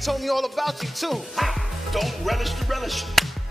told me all about you too. Ha! Don't relish the relish.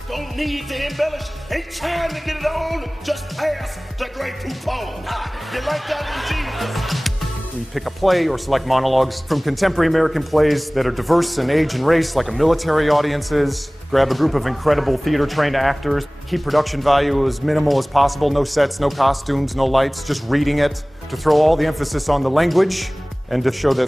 Don't need to embellish. Ain't time to get it on. Just pass the Grey Poupon. Ha! You like that, Regina? We pick a play or select monologues from contemporary American plays that are diverse in age and race, like a military audiences. Grab a group of incredible theater trained actors. Keep production value as minimal as possible. No sets, no costumes, no lights, just reading it. To throw all the emphasis on the language and to show that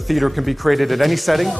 theater can be created at any setting.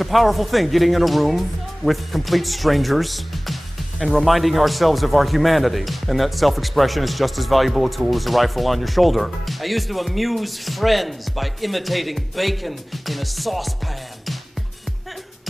It's a powerful thing getting in a room with complete strangers and reminding ourselves of our humanity and that self expression is just as valuable a tool as a rifle on your shoulder. I used to amuse friends by imitating bacon in a saucepan.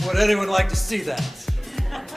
Would anyone like to see that?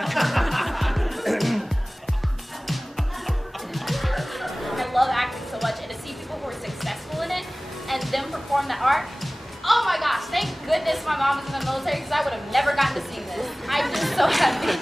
I love acting so much, and to see people who are successful in it and them perform the art. Oh my gosh, thank goodness my mom is in the military because I would have never gotten to see this. I'm just so happy.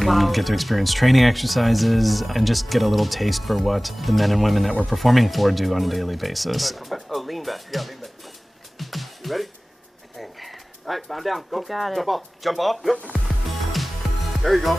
We get to experience training exercises and just get a little taste for what the men and women that we're performing for do on a daily basis. Oh, lean back. Yeah, lean back. You ready? I think. All right, bound down. Go. You got it. Jump off. Jump off. Yep. There you go.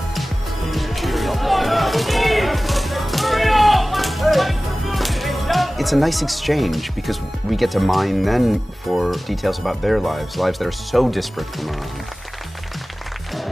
It's a nice exchange because we get to mine then for details about their lives, lives that are so disparate from our own.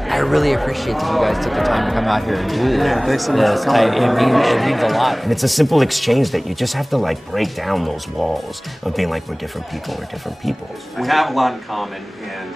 I really appreciate that you guys took the time to come out here and do this. Yeah, thanks so much This. for coming. I- it, means, it means a lot. And it's a simple exchange that you just have to like break down those walls of being like we're different people, we're different people. We have a lot in common and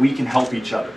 we can help each other.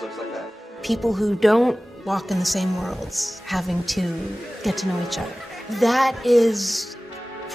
Looks like that. People who don't walk in the same worlds having to get to know each other. That is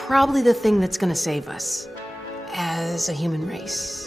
probably the thing that's going to save us as a human race.